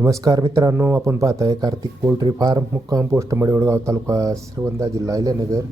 नमस्कार मित्रांनो आपण पाहत आहे कार्तिक पोल्ट्री फार्म मुक्काम पोस्ट मडेवडगाव तालुका श्रवंदा जिल्हा अहिल्यानगर.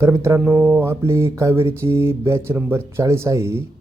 तर मित्रांनो आपली कावेरीची बॅच नंबर चाळीस आहे.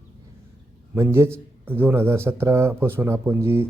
म्हणजेच दोन हजार सतरापासून आपण जी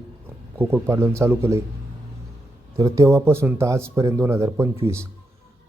कुक्कुटपालन चालू केलं आहे तर तेव्हापासून तर आजपर्यंत दोन हजार पंचवीस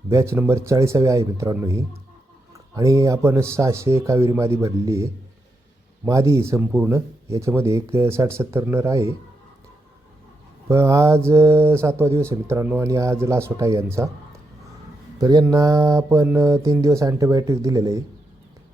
बॅच नंबर चाळीसावी आहे मित्रांनो ही. आणि आपण सहाशे कावेरी मादी भरलेली आहे. मादी संपूर्ण याच्यामध्ये एक साठ सत्तर नर आहे. पण आज सातवा दिवस आहे मित्रांनो आणि आज लासोट यांचा. तर यांना आपण तीन दिवस अँटीबायोटिक दिलेलं आहे.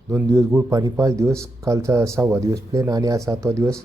दोन दिवस गुळ पाणी पाच दिवस कालचा सहावा दिवस प्लेन आणि आज सातवा दिवस.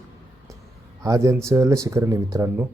आज यांचं लसीकरण आहे मित्रांनो.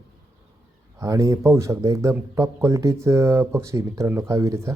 आणि पाहू शकता एकदम टॉप क्वालिटीचं पक्षी आहे मित्रांनो कावेरीचा.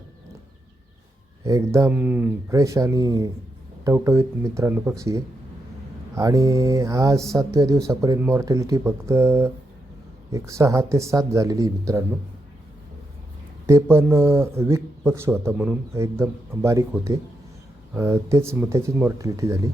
एकदम फ्रेश आणि टवटवीत मित्रांनो पक्षी आहे. आणि आज सातव्या दिवसापर्यंत मॉर्टॅलिटी फक्त एक सहा ते सात झालेली आहे मित्रांनो. ते पण वीक पक्षी होता म्हणून एकदम बारीक होते. तेच मग त्याचीच मॉर्टिलिटी झाली.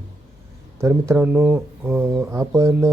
तर मित्रांनो आपण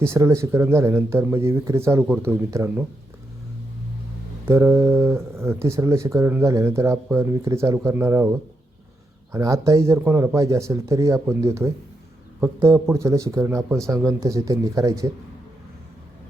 तिसरं लसीकरण झाल्यानंतर म्हणजे विक्री चालू करतो मित्रांनो. तर तिसरं लसीकरण झाल्यानंतर आपण विक्री चालू करणार आहोत. आणि आताही जर कोणाला पाहिजे असेल तरी आपण देतो आहे फक्त पुढचं लसीकरण आपण सांगन तसे त्यांनी करायचे.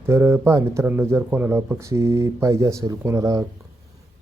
तर पहा मित्रांनो जर कोणाला पक्षी पाहिजे असेल कोणाला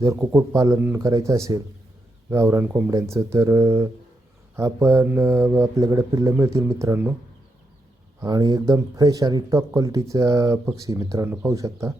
जर कुक्कुटपालन करायचं असेल गावरान कोंबड्यांचं तर आपण आपल्याकडे पिल्लं मिळतील मित्रांनो. आणि एकदम फ्रेश आणि टॉप क्वालिटीचा पक्षी मित्रांनो पाहू शकता.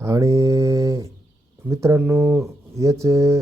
आणि मित्रांनो याचे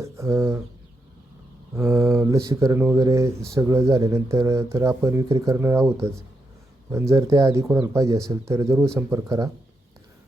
लसीकरण वगैरे सगळं झाल्यानंतर तर आपण विक्री करणार आहोतच. पण जर त्या आधी कोणाला पाहिजे असेल तर जरूर संपर्क करा.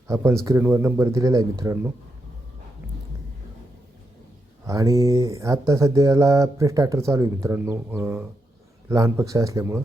आपण स्क्रीनवर नंबर दिलेला आहे मित्रांनो. आणि आत्ता सध्याला प्रेस्टार्टर चालू आहे मित्रांनो. लहान पक्ष असल्यामुळं.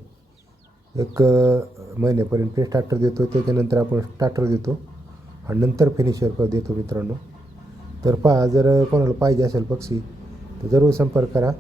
एक महिन्यापर्यंत प्रेस्टार्टर देतो त्याच्यानंतर आपण स्टार्टर देतो. आणि नंतर फिनिशर देतो मित्रांनो. तर पहा जर कोणाला पाहिजे असेल पक्षी तर जरूर संपर्क करा.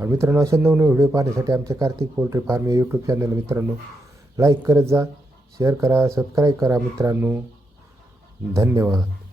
आणि मित्रांनो असे नवनवीन व्हिडिओ पाहण्यासाठी आमच्या कार्तिक पोल्ट्री फार्म या यूट्यूब चॅनल मित्रांनो लाईक करत जा. शेअर करा सबस्क्राईब करा मित्रांनो. धन्यवाद.